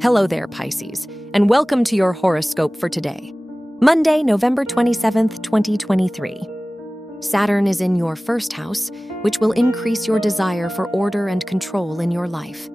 Hello there, Pisces, and welcome to your horoscope for today, Monday, November 27th, 2023. Saturn is in your first house, which will increase your desire for order and control in your life.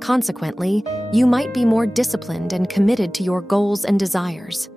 Consequently, you might be more disciplined and committed to your goals and desires.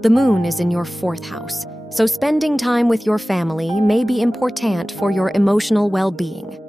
The moon is in your fourth house, so spending time with your family may be important for your emotional well being.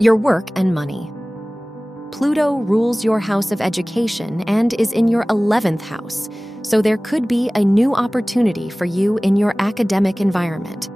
Your work and money. Pluto rules your house of education and is in your 11th house, so there could be a new opportunity for you in your academic environment.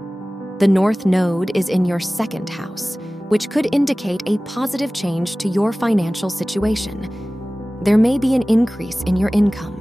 The North Node is in your second house, which could indicate a positive change to your financial situation. There may be an increase in your income.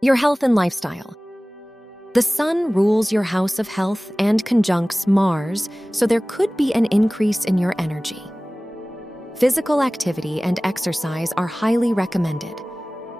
Your health and lifestyle. The sun rules your house of health and conjuncts Mars, so there could be an increase in your energy. Physical activity and exercise are highly recommended.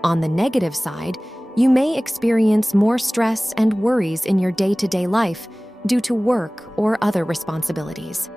On the negative side, you may experience more stress and worries in your day to day life due to work or other responsibilities.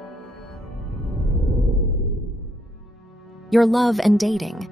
Your love and dating.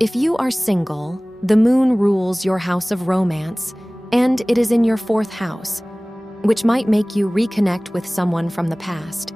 If you are single, the moon rules your house of romance and it is in your fourth house, which might make you reconnect with someone from the past.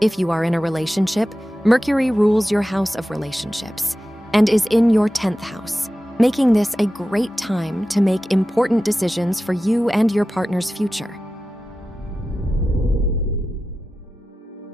If you are in a relationship, Mercury rules your house of relationships and is in your 10th house, making this a great time to make important decisions for you and your partner's future.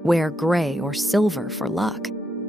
Wear gray or silver for luck.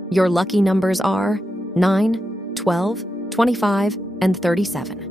Your lucky numbers are 9, 12, 25, and 37.